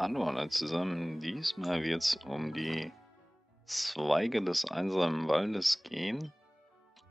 Hallo alle zusammen, diesmal wird es um die Zweige des einsamen Waldes gehen.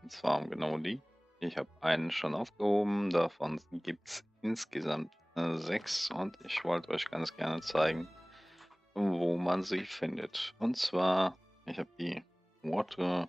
Und zwar um genau die. Ich habe einen schon aufgehoben, davon gibt es insgesamt äh, sechs und ich wollte euch ganz gerne zeigen, wo man sie findet. Und zwar, ich habe die Worte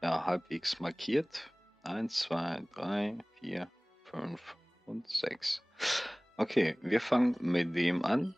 ja, halbwegs markiert. 1, 2, 3, 4, 5 und 6. Okay, wir fangen mit dem an.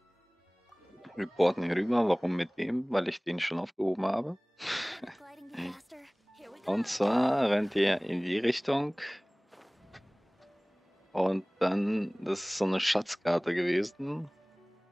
Reporten hier rüber. Warum mit dem? Weil ich den schon aufgehoben habe. Und zwar rennt ihr in die Richtung. Und dann, das ist so eine Schatzkarte gewesen.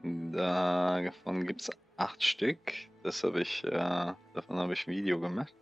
Davon gibt es acht Stück. Das habe ich, äh, davon habe ich ein Video gemacht.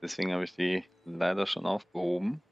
Deswegen habe ich die leider schon aufgehoben.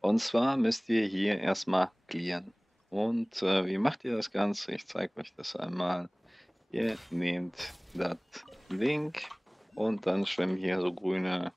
Und zwar müsst ihr hier erstmal clearen. Und äh, wie macht ihr das Ganze? Ich zeige euch das einmal. Ihr nehmt das Link und dann schwimmen hier so grüne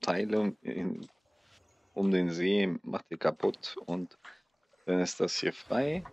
Teile in, um den See, macht ihr kaputt und dann ist das hier frei.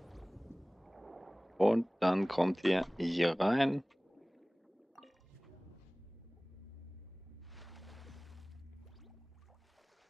Und dann kommt ihr hier rein.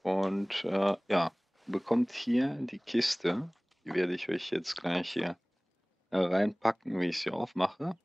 Und äh, ja, bekommt hier die Kiste die werde ich euch jetzt gleich hier reinpacken, wie ich sie aufmache.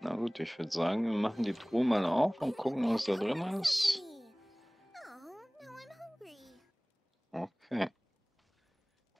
Na gut, ich würde sagen, wir machen die Truhe mal auf und gucken, was da drin ist. Okay.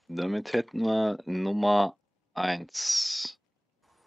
Damit hätten wir Nummer 1.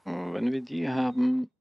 Wenn wir die haben,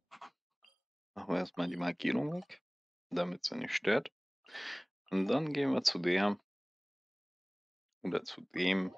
machen wir erstmal die Markierung weg, damit sie nicht stört. Und dann gehen wir zu der oder zu dem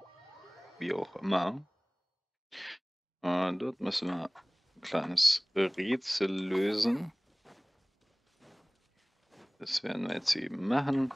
wie auch immer. Äh, dort müssen wir ein kleines Rätsel lösen. Das werden wir jetzt eben machen.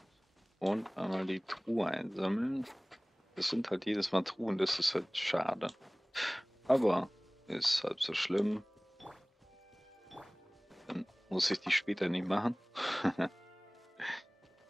Und einmal die Truhe einsammeln. Das sind halt jedes Mal Truhen, das ist halt schade. Aber ist halb so schlimm. Dann muss ich die später nicht machen.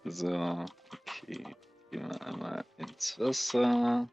so, okay. Gehen wir einmal ins Wasser.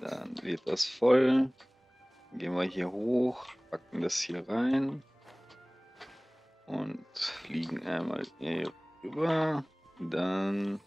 Dann wird das voll. Gehen wir hier hoch, packen das hier rein und fliegen einmal hier rüber. Dann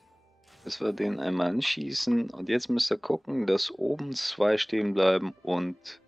müssen wir den einmal anschießen und jetzt müsst ihr gucken, dass oben zwei stehen bleiben und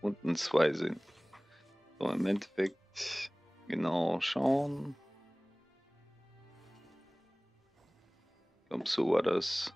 unten zwei sind. So, im Endeffekt genau schauen. Ich glaube, so war das.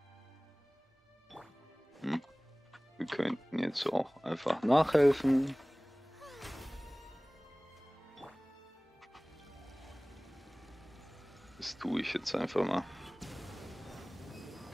Hm. Wir könnten jetzt auch einfach nachhelfen. Das tue ich jetzt einfach mal.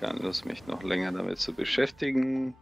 Keine Lust, mich noch länger damit zu beschäftigen.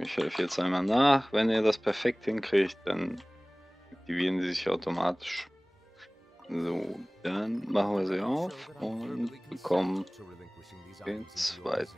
Ich helfe jetzt einmal nach. Wenn ihr das perfekt hinkriegt, dann aktivieren sie sich automatisch. So, dann machen wir sie auf und bekommen den zweiten.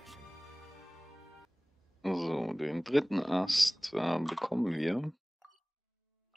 So, den dritten Ast äh, bekommen wir.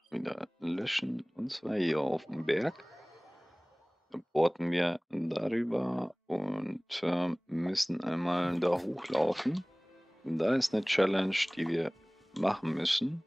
Wieder löschen. Und zwar hier auf dem Berg. Da bohrten wir darüber und äh, müssen einmal da hochlaufen. Und da ist eine Challenge, die wir machen müssen.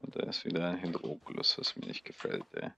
Und da ist wieder ein Hydrokulus, was mir nicht gefällt, ey.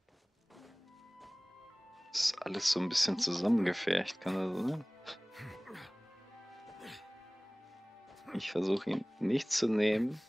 Das ist alles so ein bisschen zusammengefärcht, kann das sein? Ich versuche ihn nicht zu nehmen.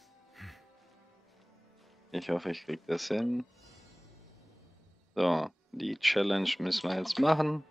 Ich hoffe, ich kriege das hin. So, die Challenge müssen wir jetzt machen.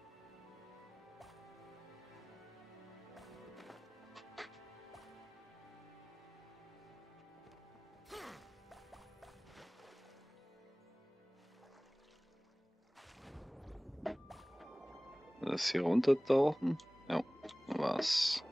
Das hier runtertauchen. Ja, was?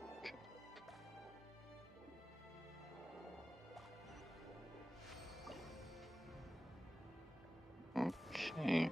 Okay.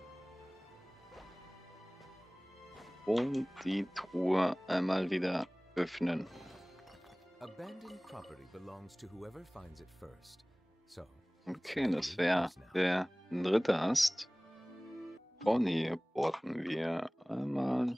Und die Truhe einmal wieder öffnen. Okay, das wäre der dritte Ast. Von hier porten wir einmal.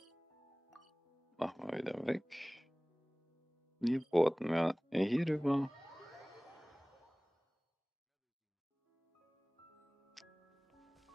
Machen wir wieder weg. die porten wir hier rüber.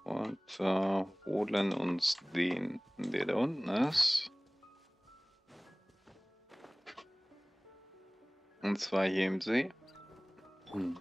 Und äh, holen uns den, der da unten ist. Und zwar hier im See. Hm.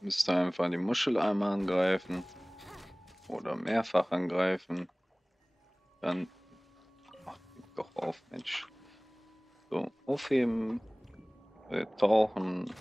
Müsste einfach die Muschel einmal angreifen. Oder mehrfach angreifen. Dann... Ach, doch auf, Mensch. So, aufheben. Wir tauchen.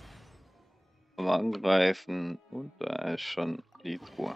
Angreifen. Und da ist schon die Truhe.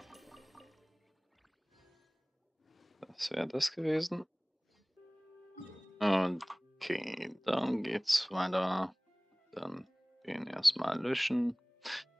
Das wäre das gewesen. Okay, dann geht's weiter. Dann den erstmal löschen.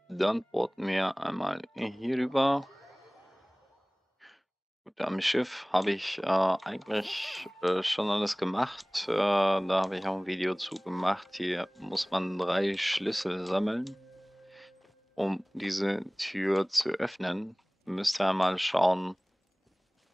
Dann porten wir einmal hier rüber. Gut, am Schiff habe ich äh, eigentlich äh, schon alles gemacht. Äh, da habe ich auch ein Video zu gemacht. Hier muss man drei Schlüssel sammeln, um diese Tür zu öffnen. Müsst ihr einmal schauen.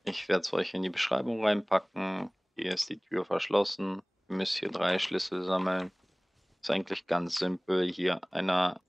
Ich werde es euch in die Beschreibung reinpacken. Hier ist die Tür verschlossen. Ihr müsst hier drei Schlüssel sammeln. Ist eigentlich ganz simpel. Hier einer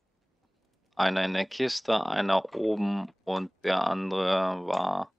einer in der Kiste, einer oben und der andere war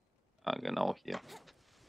ja, genau hier.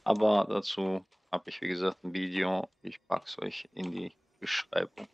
Aber dazu habe ich wie gesagt ein Video. Ich packe es euch in die Beschreibung.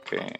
Okay.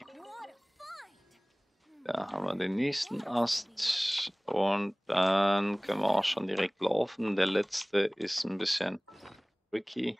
Da haben wir den nächsten Ast und dann können wir auch schon direkt laufen. Der letzte ist ein bisschen tricky.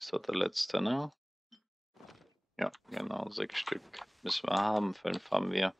Ist das der letzte, ne? Ja, genau, sechs Stück müssen wir haben. Fünf haben wir.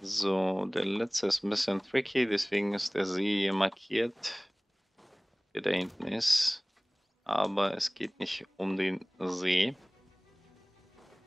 So, der letzte ist ein bisschen tricky, deswegen ist der See hier markiert, der da hinten ist. Aber es geht nicht um den See.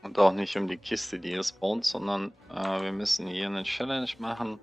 Und auch nicht um die Kiste, die hier spawnt, sondern äh, wir müssen hier eine Challenge machen.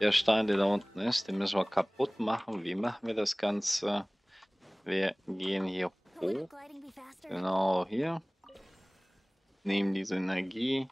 Der Stein, der da unten ist, den müssen wir kaputt machen. Wie machen wir das Ganze? Wir gehen hier hoch. Genau hier nehmen diese Energie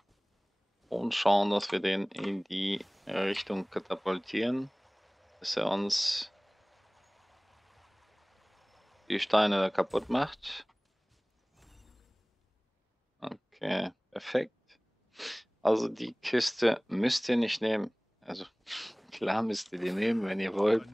und schauen, dass wir den in die Richtung katapultieren, dass er uns die Steine kaputt macht. Okay, perfekt. Also die Kiste müsst ihr nicht nehmen. Also klar müsst ihr die nehmen, wenn ihr wollt.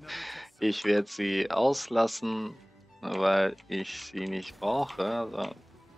Ich werde sie auslassen, weil ich sie nicht brauche. Also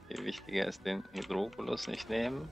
viel wichtiger ist den Hydropolis nicht nehmen.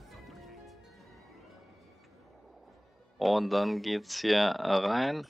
Und dann geht's hier rein.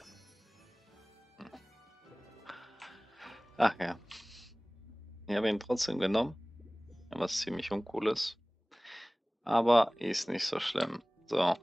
Ach ja. Ich habe ihn trotzdem genommen. Was ziemlich uncool ist. Aber ist nicht so schlimm. So.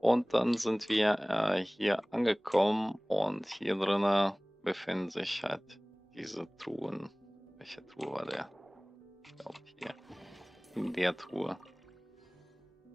Und dann sind wir äh, hier angekommen und hier drinnen befinden sich halt diese Truhen. Welche Truhe war der? glaube hier. In der Truhe.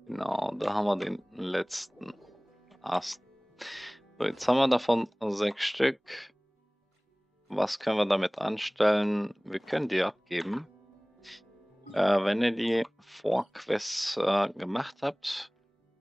Genau, da haben wir den letzten Ast. So, jetzt haben wir davon sechs Stück. Was können wir damit anstellen? Wir können die abgeben. Äh, wenn ihr die Vorquests äh, gemacht habt,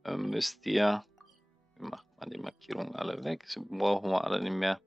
äh, müsst ihr... Wir machen mal die Markierungen alle weg. Sie brauchen wir alle nicht mehr.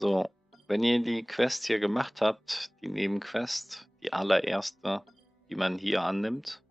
So, wenn ihr die Quest hier gemacht habt, die Nebenquest, die allererste, die man hier annimmt.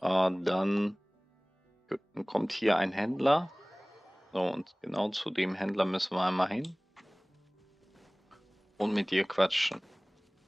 Äh, dann kommt hier ein Händler. So, und genau zu dem Händler müssen wir einmal hin. Und mit ihr quatschen.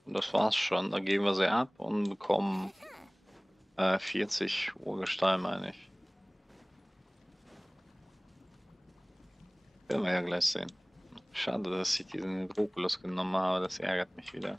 Und das war's schon. Da geben wir sie ab und bekommen äh, 40 Urgestein, meine ich. Werden wir ja gleich sehen. Schade, dass ich diesen Hydropolis genommen habe, das ärgert mich wieder.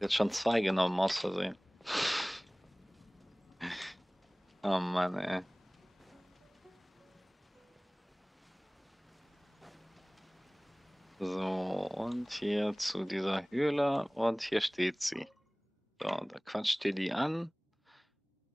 Jetzt schon zwei genommen aus Versehen. oh Mann, ey. So, und hier zu dieser Höhle und hier steht sie. So, da quatscht ihr die an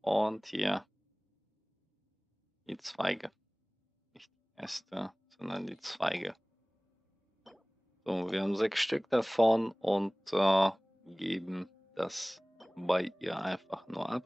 und hier die Zweige. Nicht die Äste, sondern die Zweige. So, wir haben sechs Stück davon und äh, geben das bei ihr einfach nur ab.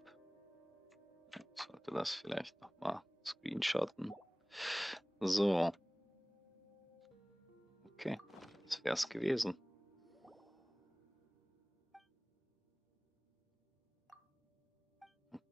Ich sollte das vielleicht nochmal screenshotten. So. Wäre es gewesen.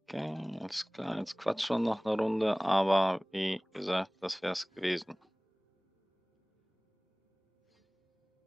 Okay, alles klar. Jetzt quatsch schon noch eine Runde, aber wie gesagt, das wäre es gewesen.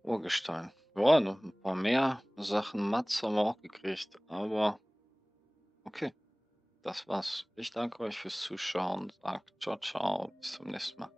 Urgestein. Ja, noch ein paar mehr Sachen. Mats haben wir auch gekriegt, aber okay. Das war's. Ich danke euch fürs Zuschauen. Sagt ciao, ciao. Bis zum nächsten Mal.